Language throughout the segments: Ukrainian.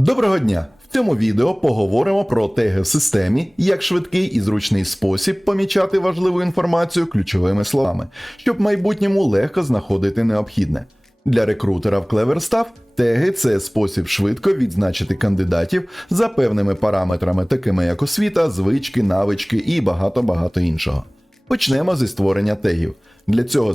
Доброго дня! В цьому відео поговоримо про теги в системі як швидкий і зручний спосіб помічати важливу інформацію ключовими словами, щоб в майбутньому легко знаходити необхідне. Для рекрутера в CleverStaff теги це спосіб швидко відзначити кандидатів за певними параметрами, такими як освіта, звички, навички і багато-багато іншого. Почнемо зі створення тегів. Для цього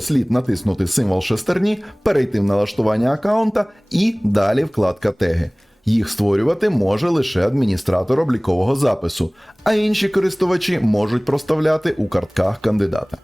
слід натиснути символ шестерні, перейти в налаштування аккаунта і далі вкладка теги. Їх створювати може лише адміністратор облікового запису, а інші користувачі можуть проставляти у картках кандидата.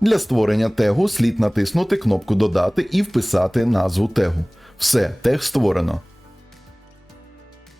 Для створення тегу слід натиснути кнопку Додати і вписати назву тегу. Все, тег створено.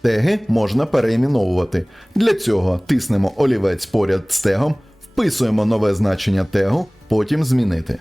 Теги можна переіменовувати. Для цього тиснемо олівець поряд з тегом, вписуємо нове значення тегу, потім змінити.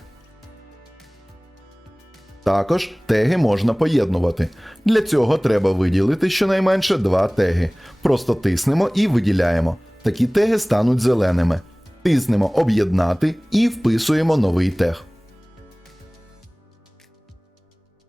Також теги можна поєднувати. Для цього треба виділити щонайменше два теги. Просто тиснемо і виділяємо. Такі теги стануть зеленими. Тиснемо Об'єднати і вписуємо новий тег.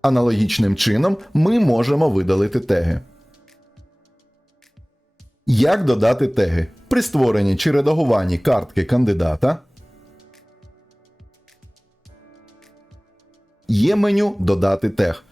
Аналогічним чином ми можемо видалити теги. Як додати теги? При створенні чи редагуванні картки кандидата є меню Додати тег.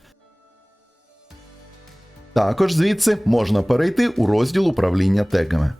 Також звідси можна перейти у розділ управління тегами.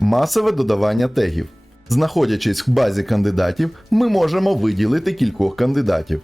Масове додавання тегів. Знаходячись в базі кандидатів, ми можемо виділити кількох кандидатів.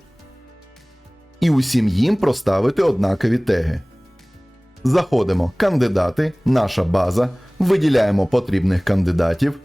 І усім їм проставити однакові теги. Заходимо Кандидати, наша база, виділяємо потрібних кандидатів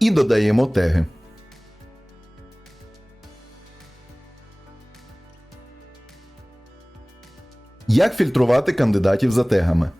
і додаємо теги. Як фільтрувати кандидатів за тегами?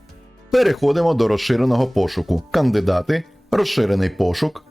Переходимо до розширеного пошуку. Кандидати, розширений пошук.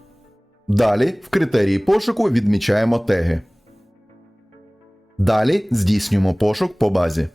Далі в критерії пошуку відмічаємо теги. Далі здійснюємо пошук по базі.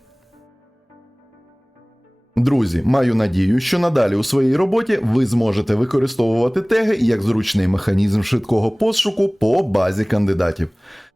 Друзі, маю надію, що надалі у своїй роботі ви зможете використовувати теги як зручний механізм швидкого пошуку по базі кандидатів.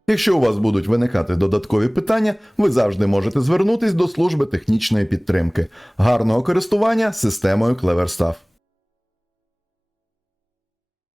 Якщо у вас будуть виникати додаткові питання, ви завжди можете звернутись до служби технічної підтримки. Гарного користування системою CleverStaff.